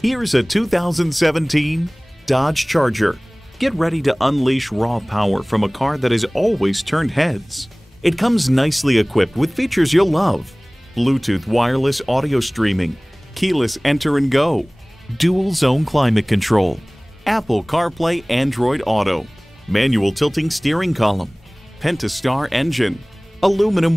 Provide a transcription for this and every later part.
Here's a 2017 Dodge Charger. Get ready to unleash raw power from a car that has always turned heads. It comes nicely equipped with features you'll love Bluetooth wireless audio streaming, keyless enter and go, dual zone climate control, Apple CarPlay Android Auto, manual tilting steering column, Pentastar engine, aluminum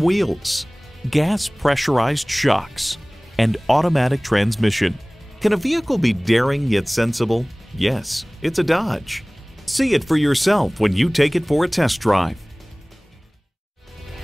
wheels, gas pressurized shocks, and automatic transmission. Can a vehicle be daring yet sensible? Yes, it's a Dodge. See it for yourself when you take it for a test drive.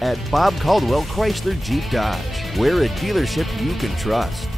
At Bob Caldwell Chrysler Jeep Dodge, we're a dealership you can trust.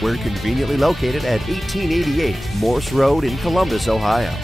We're conveniently located at 1888 Morse Road in Columbus, Ohio.